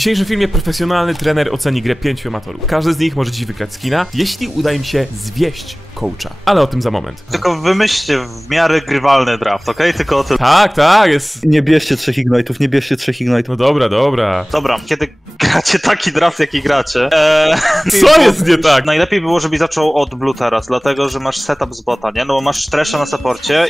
dzisiejszym filmie profesjonalny trener oceni grę pięciu amatorów. Każdy z nich może dziś wygrać skina, jeśli uda im się zwieść coacha. Ale o tym za moment. Tylko wymyślcie w miarę grywalny draft, okej? Tylko o tym. Tak, tak, jest... Nie bierzcie trzech ignite'ów, nie bierzcie trzech ignite'ów. No dobra, dobra. Dobra, kiedy gracie taki draft, jaki gracie. Eee, Co jest nie tak? Najlepiej było, żebyś zaczął od blue teraz, dlatego że masz setup z bota, nie? No bo masz Tresha na supporcie,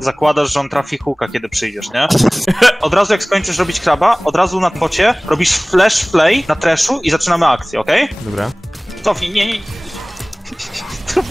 zakładasz, że on trafi hooka, kiedy przyjdziesz, nie? Od razu jak skończysz robić kraba, od razu na pocie robisz flash play na Treshu i zaczynamy akcję, okej? Dobra. Cofnij, nie, nie.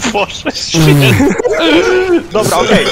Boże święty. Dobra, okej.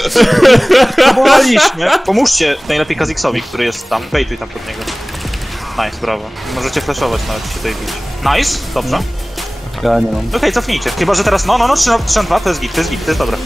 Próbowaliśmy. Pomóżcie najlepiej Kaziksowi, który jest tam. Bejtuj tam pod niego. Nice, brawo. Możecie flashować nawet się tutaj bić. Nice, dobrze. Ja nie mam. Okej, cofnijcie. Chyba, że teraz, no, no, no, 3 na 3 na 2, to jest git, to jest git, to jest dobre.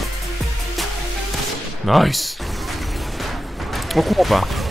Nice. O kurwa.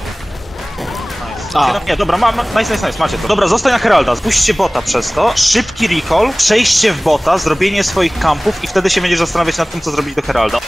Nice. Nie, dobra, ma, ma, nice, nice, nice, macie to. Dobra, zostań na Heralda, spuśćcie bota przez to, szybki recall, przejście w bota, zrobienie swoich kampów i wtedy się będziesz zastanawiać nad tym, co zrobić do Heralda.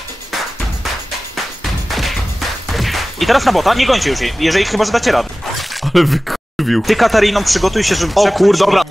I teraz na bota, nie gońcie już jej, jeżeli chyba, że dacie radę. Ale wykurwił. Ty, Katariną, przygotuj się, żeby O kur, dobra.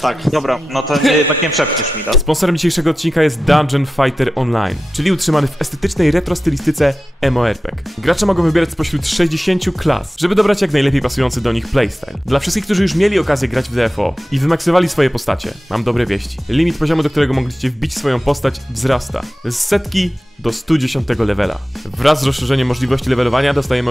Tak, dobra, no to nie, jednak nie przepchniesz mi, da. Sponsorem dzisiejszego odcinka jest Dungeon Fighter Online, czyli utrzymany w estetycznej retro stylistyce MMORPG. Gracze mogą wybierać spośród 60 klas, żeby dobrać jak najlepiej pasujący do nich playstyle. Dla wszystkich, którzy już mieli okazję grać w DFO i wymaksowali swoje postacie, mam dobre wieści. Limit poziomu, do którego mogliście wbić swoją postać, wzrasta z setki do 110 levela. Wraz z rozszerzeniem możliwości levelowania dostajemy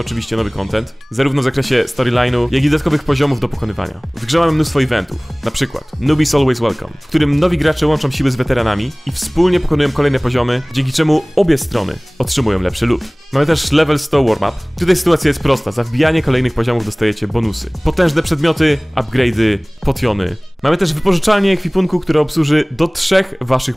oczywiście nowy content, zarówno w zakresie storyline'u, jak i dodatkowych poziomów do pokonywania. W grze mamy mnóstwo eventów, na przykład Newbies Always Welcome, w którym nowi gracze łączą siły z weteranami i wspólnie pokonują kolejne poziomy, dzięki czemu obie strony otrzymują lepszy loot. Mamy też level 100 warm-up. Tutaj sytuacja jest prosta, za wbijanie kolejnych poziomów dostajecie bonusy. Potężne przedmioty, upgrade'y, potiony. Mamy też wypożyczalnię ekwipunku, która obsłuży do trzech waszych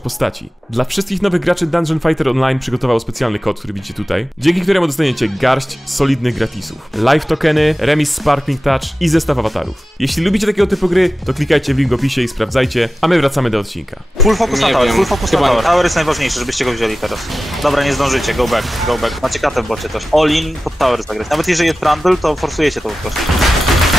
postaci. Dla wszystkich nowych graczy Dungeon Fighter Online przygotował specjalny kod, który widzicie tutaj, dzięki któremu dostaniecie garść solidnych gratisów. Live tokeny, remis Sparkling Touch i zestaw awatarów. Jeśli lubicie takiego typu gry, to klikajcie w link w opisie i sprawdzajcie, a my wracamy do odcinka. Full focus na Nie tower, wiem, full focus na chyba tower. nie. Tower jest najważniejszy, żebyście go wzięli teraz. Dobra, nie zdążycie, go back, go back. Macie katę w bocie też. All in pod tower zagrać. Nawet jeżeli jest Trundle, to forsujecie to po prostu.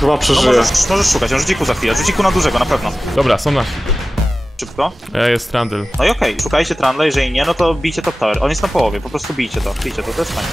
Chyba No przeżyję. możesz, możesz szukać, on rzuci ku za chwilę, rzuci ku na dużego, na pewno. Dobra, są nasi. Szybko. E, jest Trundle. No i okej, szukajcie Trundle, jeżeli nie, no to bijcie top tower. On jest na połowie, po prostu bijcie to, bijcie to, to jest fajnie.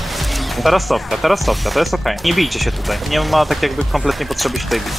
Teraz cofka, teraz cofka, to jest okej. Nie bijcie się tutaj, nie ma tak jakby kompletnie potrzeby się tutaj bić.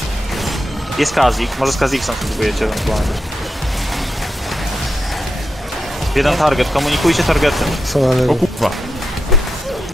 Jest Kazik, może z Kaziksem spróbujecie ewentualnie. Jeden target, komunikujcie targetem. O kurwa.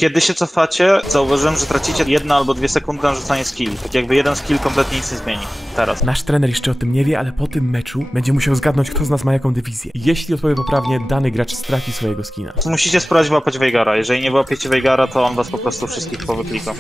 Kiedy się cofacie, zauważyłem, że tracicie jedna albo dwie sekundy na rzucanie skill. Tak jakby jeden skill kompletnie nic nie zmieni. Teraz. Nasz trener jeszcze o tym nie wie, ale po tym meczu będzie musiał zgadnąć, kto z nas ma jaką dywizję. Jeśli odpowie poprawnie, dany gracz straci swojego skina. Musicie spróbować łapać Veigara. Jeżeli nie łapiecie Veigara, to on was po prostu wszystkich powyklika.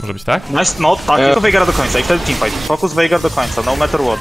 Może być tak? Nice, no tak, E. tylko Veigara do końca i wtedy teamfight. Focus Veigar do końca, no matter what.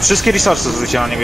Wszystkie resources zrzucie na niego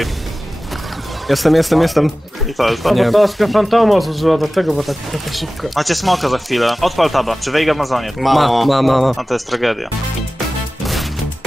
Jestem, jestem, jestem. I to jest to. No bo to Aska Fantoma zużyła do tego, bo tak trochę szybko. Macie smoka za chwilę. Odpal taba. Czy Veigar ma zonie? Ma, Ma, ma, ma. A to jest tragedia.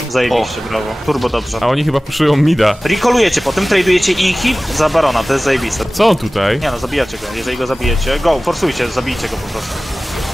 Zajebiście, brawo. Turbo dobrze. A oni chyba puszują mida. Rekolujecie, potem tradujecie inhib za barona, to jest zajebiste. Co on tutaj? Nie no, zabijacie go. Jeżeli go zabijecie, go, forsujcie, zabijcie go po prostu.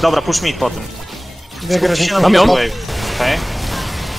Dobra, push mid po tym. Nie Mam ją? Okej.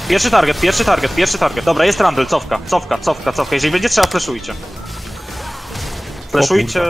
Pierwszy target, pierwszy target, pierwszy target. Dobra, jest Randall, cofka, cofka, cofka, cofka. Jeżeli będzie trzeba, flashujcie. Flashujcie.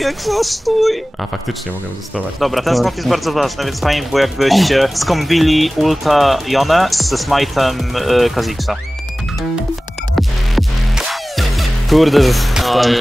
Egzostuj. A, faktycznie mogę zostawać. Dobra, ten smok jest bardzo ważny, więc fajnie by było jakbyście skombili ulta Yone ze smite'em y, Kha'Zix'a. Kurde, Aj.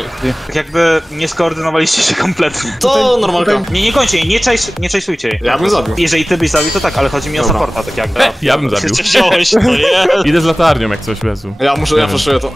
Tak jakby nie skoordynowaliście się kompletnie. To normalka. Nie, nie kończcie jej, nie, chase, nie chase'ujcie jej. Ja bym zabił. Jeżeli ty byś zabił, to tak, ale chodzi mi o Dobra. supporta, tak jakby. Ja bym zabił. Jeszcze wziąłeś, no je. Idę z latarnią jak coś, Bezu. Ja muszę, ja Nie wiem. przeszyję to.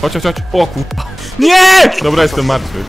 Chodź, chodź, chodź. O kurwa. Nie! Dobra, jestem martwy.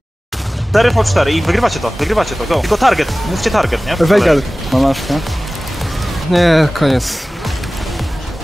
4 po 4 i wygrywacie to, wygrywacie to, go. Tylko target, mówcie target, nie? Wegal. Ma naszkę. Nie, koniec.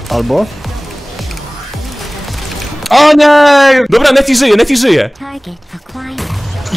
Albo? O nie! Dobra, Neti żyje, Neti żyje!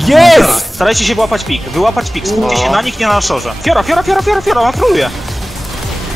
Jest! Starajcie się wyłapać pik, wyłapać pik, skupcie się na nich, nie na szorze. Fiora, fiora, fiora, fiora, fiora, troluje.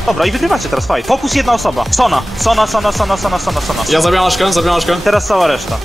Dobra, i wygrywacie teraz fight. Fokus jedna osoba. Sona, Sona, Sona, Sona, Sona, Sona, Sona. Ja zabieram Aszkę, zabieram Aszkę. Teraz cała reszta.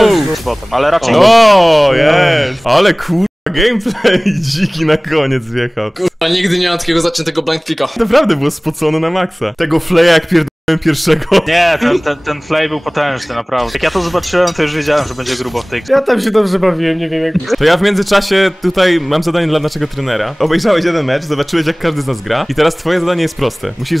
Potem, ale raczej O, jest! Ale kurwa Gameplay dziki na koniec wjechał. Kurwa, nigdy nie mam takiego zaczętego blind picka. Naprawdę było spocone na maksa. Tego flaya jak pierdolałem pierwszego. Nie, ten, ten, ten flay był potężny, naprawdę. Jak ja to zobaczyłem, to już wiedziałem, że będzie grubo w tej grze. Ja tam się dobrze bawiłem, nie wiem jak... To ja w międzyczasie tutaj mam zadanie dla naszego trenera. Obejrzałeś jeden mecz, zobaczyłeś jak każdy z nas gra i teraz twoje zadanie jest proste. Musisz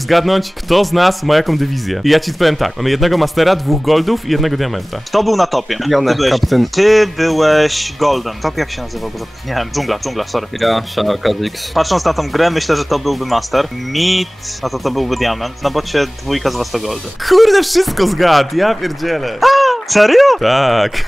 zgadnąć, kto z nas ma jaką dywizję. I ja ci powiem tak, mamy jednego mastera, dwóch goldów i jednego diamenta. Kto był na topie? Jonek, Ty byłeś, kaptyn. ty byłeś Golden. Top jak się nazywał? Bo zap- Nie wiem, dżungla, dżungla, sorry. Ja, Shao, Kha'Zix. Patrząc na tą grę, myślę, że to byłby Master. Mid, no to to byłby Diament. No bo cię dwójka z was to Golden. Kurde, wszystko zgadł, ja pierdzielę. Serio? Tak.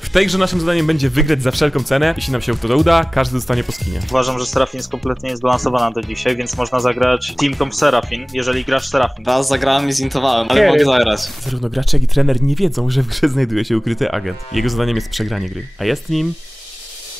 W tej grze naszym zadaniem będzie wygrać za wszelką cenę. Jeśli nam się to uda, każdy dostanie po skinie. Uważam, że Serafin jest kompletnie niezbalansowana do dzisiaj, więc można zagrać Team Comp Serafin, jeżeli grasz Serafin. Raz zagrałem i zintowałem, ale mogę zagrać. Zarówno gracze, jak i trener nie wiedzą, że w grze znajduje się ukryty agent. Jego zadaniem jest przegranie gry. A jest nim...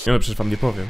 No przecież wam nie powiem.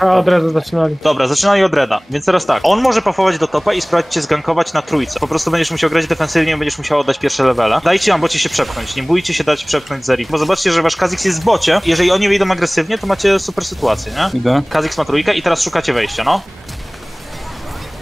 A od razu zaczynali. Dobra, zaczynaj od Reda, więc teraz tak. On może pafować do topa i spróbować cię zgankować na trójce. Po prostu będziesz musiał grać defensywnie, będziesz musiał oddać pierwsze levele. Dajcie nam bocie się przepchnąć, nie bójcie się dać przepchnąć Zerik. Bo zobaczcie, że wasz Kha'Zix jest w bocie. Jeżeli oni wyjdą agresywnie, to macie super sytuację, nie? Idę. Kha'Zix ma trójkę i teraz szukacie wejścia, no.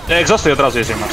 Egzostuj od razu, jeżeli masz.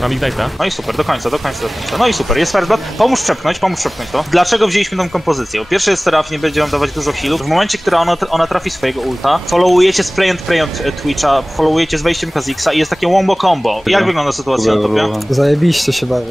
Mam Ignite'a. No i super, do końca, do końca, do końca. No i super, jest First Blood. Pomóż przepchnąć, pomóż przepchnąć to. Dlaczego wzięliśmy tą kompozycję? Po pierwsze jest Seraf, nie będzie wam dawać dużo healów. W momencie, kiedy ona, ona trafi swojego ulta, followujecie spray and pray od e, Twitcha, followujecie z wejściem Kazixa i jest takie wombo combo. Jak wygląda sytuacja na topie? Zajebiście się bawię.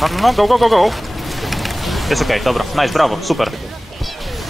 No, no, no, go, go, go, go. Jest okej, dobra, nice, brawo, super.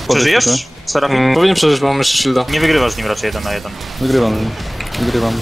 Przeżyjesz, Serafin? Mm, powinien przeżyć, bo mam jeszcze shielda. Nie wygrywasz z nim raczej jeden na jeden. Wygrywam. Wygrywam.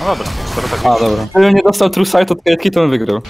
No dobra, skoro tak. A, dobra. Gdybym nie dostał true sight od Kate'ki, to bym wygrał.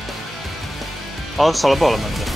O, solo ball będzie.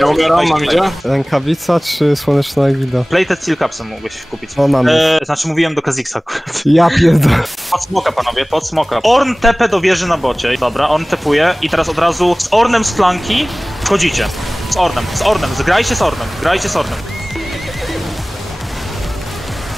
Ja mogę ram, mam idzie? Rękawica czy słoneczna Egida? Plated Steel Capsem mógłbyś kupić. No mam. E, znaczy mówiłem do Kazixa akurat. Ja pierdolę. Pod smoka, panowie, pod smoka. Orn tepe do wieży na bocie. Dobra, Orn tepuje i teraz od razu z Ornem z flanki wchodzicie. Z Ornem, z Ornem, zgrajcie z Ornem, grajcie z Ornem.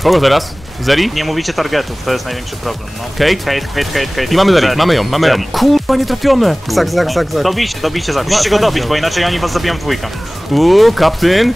Kogo teraz? Zeri? Nie mówicie targetów, to jest największy problem, no. Kate? Kate, Kate, Kate, Kate. I mamy Zeri, mamy ją, mamy ją. Zeri. Kurwa, nie trafione! Zak, zak, zak, zak. Dobicie, dobicie za. Musicie go dobić, bo inaczej oni was zabiją w dwójkę. Uuu, kaptyn!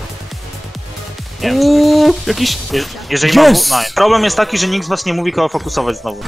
Nie wiem. Uuu, jakiś... Je jeżeli ma... Yes! No, problem jest taki, że nikt z was nie mówi kogo fokusować znowu.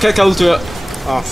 Keka ultuje.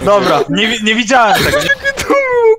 Dobra, nie, wi- nie widziałem tego.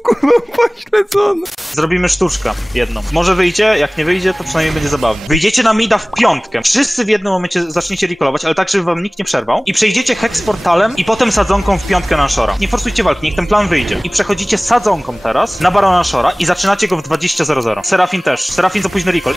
Kurwa pośledzone. Zrobimy sztuczkę jedną. Może wyjdzie, jak nie wyjdzie, to przynajmniej będzie zabawnie. Wyjdziecie na mida w piątkę. Wszyscy w jednym momencie zaczniecie recallować, ale tak, żeby wam nikt nie przerwał. I przejdziecie hex portalem i potem sadzonką w piątkę na Shora. Nie forsujcie walki, niech ten plan wyjdzie. I przechodzicie sadzonką teraz na Barona Shora i zaczynacie go w 20.00. Serafin też. Serafin za późny recall.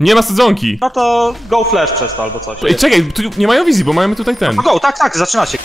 Nie ma sadzonki! No to go flash przez to albo coś. Ej, czekaj, tu nie mają wizji, bo mamy tutaj ten. No go, tak, tak, zaczynacie.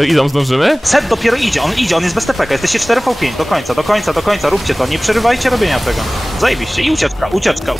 Idą, zdążymy? Set dopiero idzie, on idzie, on jest bez TPK, jesteście 4v5, do końca, do końca, do końca, róbcie to, nie przerywajcie robienia tego. Zajebiście, i ucieczka, ucieczka.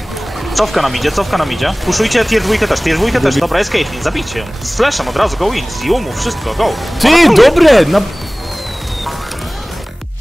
Cofka nam idzie, cofka nam idzie. Puszujcie tier dwójkę też, tier dwójkę też, dobra, jest Caitlyn, zabijcie ją. Z flashem od razu, go in, z Yumu, wszystko, go. Ty, dobre! Na...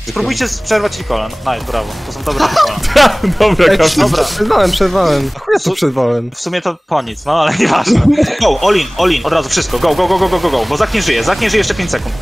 Spróbujcie przerwać Nicola, no, nice, brawo, to są dobre Nicola. Dobra, kaptyn. Dobra. Przerwałem, przerwałem. A chuj ja to przerwałem. W sumie to po nic, no ale nieważne. Go, all in, all in, od razu wszystko, go, go, go, go, go, go, go, bo Zak nie żyje, Zak nie żyje jeszcze 5 sekund.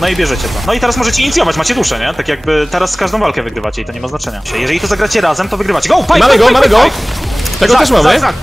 No i bierzecie to. No i teraz możecie inicjować, macie duszę, nie? Tak jakby teraz z każdą walkę wygrywacie i to nie ma znaczenia. Jeżeli to zagracie razem, to wygrywacie. Go, pipe, Mamy go, mamy go! Tego Zak, też mamy. Zak, Zak.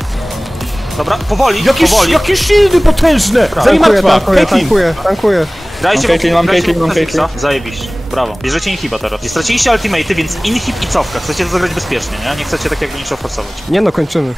Dobra, powoli, Jakieś, powoli. jakie shieldy potężne! Tankuję, martwa! tankuję, tankuję, tankuję. Grajcie Mam Caitlyn, mam Caitlyn, mam. Caitlyn. Zajebiście, brawo. Bierzecie inhiba teraz. Straciliście ultimate'y, więc inhib i cofka. Chcecie to zagrać bezpiecznie, nie? Nie chcecie tak jakby niczego forsować. Nie no, kończymy.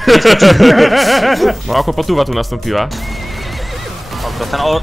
Mała kłopotuwa tu nastąpiła. Dobra, ten o...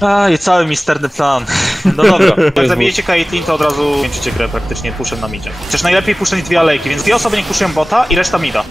A, i cały misterny plan. No dobra, jak zabijecie Caitlyn, to od razu kończycie grę praktycznie puszem na midzie. Chociaż najlepiej puszczać dwie alejki, więc dwie osoby niech puszują bota i reszta mida.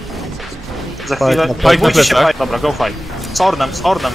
Za chwilę... fight na Bójcie się, fight. Dobra, go fight. Z Ornem, z Ornem.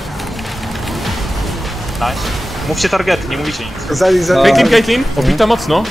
Nice. Mówcie targety, nie mówicie nic. Zali, zali. Caitlyn, Caitlyn, obita mocno.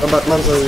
Dobra, mam zali.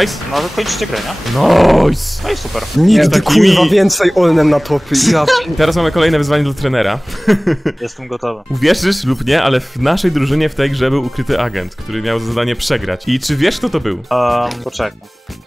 Nice. No to kończycie grę, nie? Nice. No i super. Nigdy takimi- kurwa więcej olnem na topy. Ja Teraz mamy kolejne wyzwanie dla trenera. Jestem gotowy. Uwierzysz lub nie, ale w naszej drużynie w tej grze był ukryty agent, który miał za zadanie przegrać. I czy wiesz, kto to był? Um, poczekaj.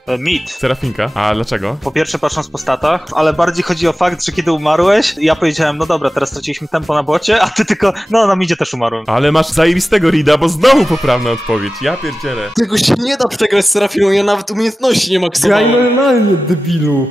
E, Meat. Serafinka. A dlaczego? Po pierwsze patrząc po statach, ale bardziej chodzi o fakt, że kiedy umarłeś, ja powiedziałem, no dobra, teraz straciliśmy tempo na bocie, a ty tylko, no na midzie też umarłem. Ale masz zajebistego Rida, bo znowu poprawna odpowiedź. Ja pierdzielę. Tego się nie da przegrać z Serafiną, ja nawet umiejętności nie graj maksowałem. normalnie, debilu.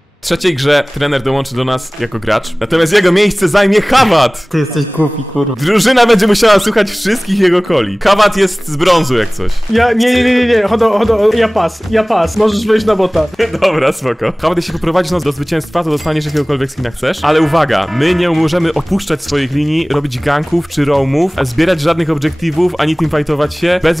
W trzeciej grze trener dołączy do nas jako gracz, natomiast jego miejsce zajmie Hawat! Ty jesteś głupi, kurwa. Drużyna będzie musiała słuchać wszystkich jego coli. Hawat jest z brązu jak coś. Ja, nie, nie, nie, nie, nie, chodo, chodo, ja pas, ja pas, możesz wejść na bota. Dobra, spoko. Hawat, jeśli poprowadzisz nas do zwycięstwa, to dostaniesz jakiegokolwiek skina chcesz. Ale uwaga, my nie możemy opuszczać swoich linii, robić ganków czy roamów, zbierać żadnych obiektywów, ani teamfightować się bez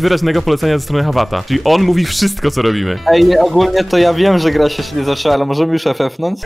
wyraźnego polecenia ze strony Hawata. Czyli on mówi wszystko, co robimy. Ej, ogólnie to ja wiem, że gra się nie zaczęła, ale możemy już FF-nąć?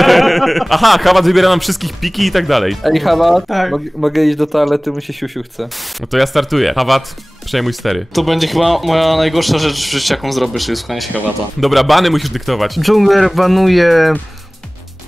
Aha, Hawat wybiera nam wszystkich piki i tak dalej. Ej, Hawa, Tak. mog mogę iść do toalety, mu się siusiu chce. No to ja startuję. Hawat, przejmuj stery. To będzie chyba moja najgorsza rzecz w życiu, jaką zrobię, czyli słuchanie się Hawata. Dobra, bany musisz dyktować. Dżungler banuje...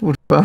Kurwa.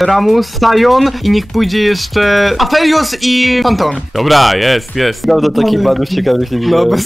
Ramus, Sion i niech pójdzie jeszcze... Aphelios i Phantom. Dobra, jest, jest. Prawda, takich badów ciekawych nie No widziałem. bez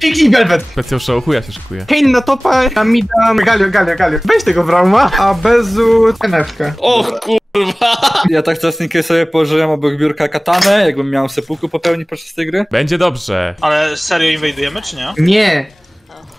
Piki i Velvet. Specjal show chuja się szykuje. Kane na topa, a mi dam... Galio, Galio, Galio. Weź tego w Rauma, a Bezu... NF-kę. Och kurwa! Ja tak czasem sobie położyłem obok biurka katanę, jakbym miał sepuku popełnić podczas tej gry. Będzie dobrze. Ale serio inwajdujemy, czy nie? Nie.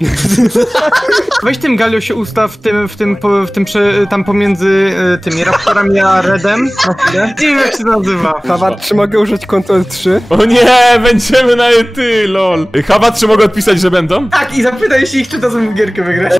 Weź tym Galio się ustaw w tym, w tym, po- w tym, prze, tam pomiędzy e, tymi raptorami a Redem. Na chwilę. Nie wiem jak się nazywa. Hawat, czy mogę użyć Ctrl 3? O nie, będziemy na ty, lol. Hawat, czy mogę odpisać, że będą? Tak, i zapytaj się ich, czy to są gierkę wygrać.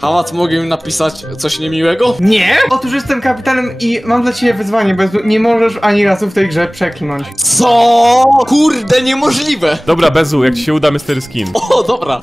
Hawat, mogę im napisać coś niemiłego? Nie? Otóż jestem kapitanem i mam dla ciebie wyzwanie, Bezu. Nie możesz ani razu w tej grze przeklnąć. Co? Kurde, niemożliwe! Dobra, Bezu, jak ci się uda Mystery Skin. O, dobra.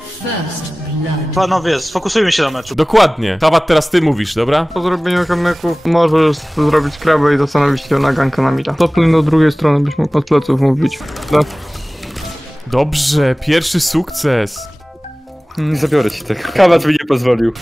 Panowie, sfokusujmy się na meczu. Dokładnie. Hawat, teraz ty mówisz, dobra? Po zrobieniu kamyków możesz zrobić krabę i zastanowić się na ganka na mida. Topling do drugiej strony byś mógł od pleców mówić. Dobrze, pierwszy sukces. Mm, Zabiorę ci tego. Kawat mi nie pozwolił.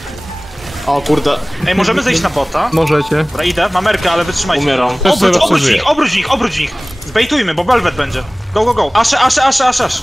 O kurde, Ej, możemy zejść na bota? Możecie. Dobra, idę, mam merkę, ale wytrzymajcie. umieram. Obróć, obróć ich, obróć ich, obróć ich! Zbejtujmy, bo Velvet będzie. Go, go, go. Asze, asze, asze, asze, asze.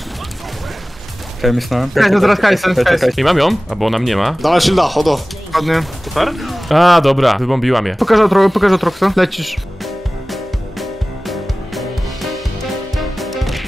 Czekaj, myślałem. Czekaj, to teraz Kajsen, czekaj. Ej, mam ją? Albo ona mnie ma. Dawaj shielda, chodo. Ładnie. Super. A, dobra, wybombiła mnie. Pokażę trochę, pokażę trochę. Lecisz.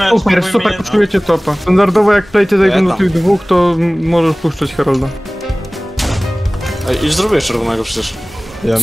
No, Super, super, je- poczujecie topa. Standardowo jak plejty zejdą do tych dwóch, to możesz puszczać Herolda. Ej, już zrobię czerwonego przecież.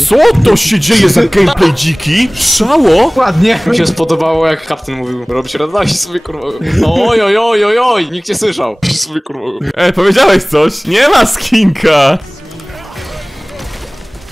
Co to się dzieje za gameplay dziki? Szało? Ładnie! Mi się spodobało, jak kapten mówił, robić radaki sobie kurwa. Oj, oj, oj, oj, oj, nikt nie słyszał. sobie kurwa. Ej, powiedziałeś coś? Nie ma skinka!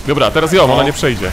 Dobra, teraz ją, ona nie przejdzie.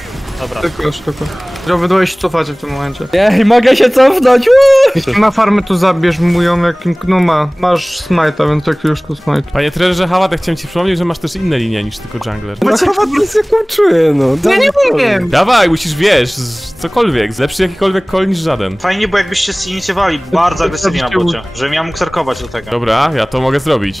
Tylko, tylko. Obydwoje się cofacie w tym momencie. Ej, mogę się cofnąć! Uuu! Ma farmę tu zabierz mu ją jakim, no ma. Masz smite'a, więc jak już to smite. Panie trenerze Hawat, chciałem ci przypomnieć, że masz też inne linie niż tylko jungler. No Hawat nic nie kończyłem, no. Ja nie umiem! Dawaj, musisz, wiesz, z, cokolwiek, lepszy jakikolwiek call niż żaden. Fajnie, bo jakbyście zinicjowali bardzo agresywnie na bocie, żebym ja mógł do tego. Dobra, ja to mogę zrobić.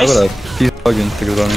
Nice. Dobra, ogień tak zwany.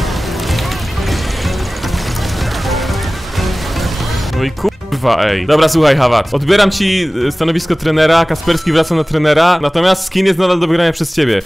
No i kurwa, ej. Dobra, słuchaj, Hawat. Odbieram ci y, stanowisko trenera, Kasperski wraca na trenera, natomiast skin jest nadal do wygrania przez ciebie.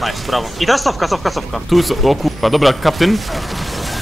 Nice, brawo. I teraz cofka, cofka, cofka. Tu jest, o kurwa, dobra, kaptyn.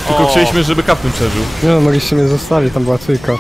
Tylko O. chcieliśmy, żeby kaptyn przeżył. Nie no, mogliście mnie zostawić, tam była trójka.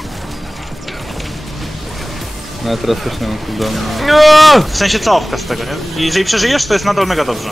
No ja teraz też nie mam cooldownu. No! W sensie cofka z tego, nie? Jeżeli przeżyjesz, to jest nadal mega dobrze.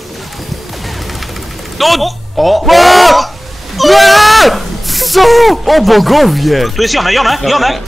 Aaa! Co? O bogowie! Tu jest Jone, Jone, Jone!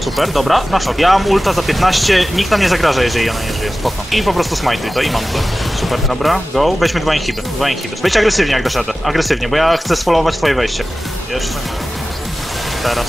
Super, dobra, na szok. Ja mam ulta za 15, nikt nam nie zagraża, jeżeli Jone nie żyje, spoko. I po prostu smajtuj to i mam to. Super, dobra, go, weźmy dwa inhiby, dwa inhiby. Wejdź agresywnie jak dasz radę, agresywnie, bo ja chcę sfollowować twoje wejście. Jeszcze nie. Teraz.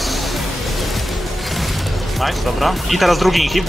Nice, dobra. I teraz drugi inhib.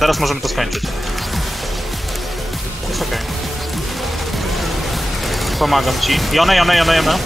Teraz możemy to skończyć. Jest okej. Pomagam ci. Jone, Jone, Jone, Jone.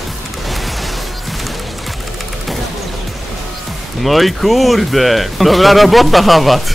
No i kurde! Dobra robota, Hawat!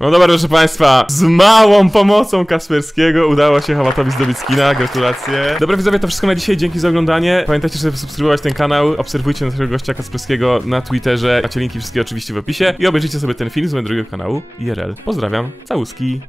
No dobra, proszę państwa, z małą pomocą Kasperskiego udało się Hawatowi zdobyć skina, gratulacje. Dobra widzowie, to wszystko na dzisiaj, dzięki za oglądanie. Pamiętajcie, żeby subskrybować ten kanał, obserwujcie naszego gościa Kasperskiego na Twitterze, macie linki wszystkie oczywiście w opisie i obejrzyjcie sobie ten film z mojego drugiego kanału IRL. Pozdrawiam, całuski.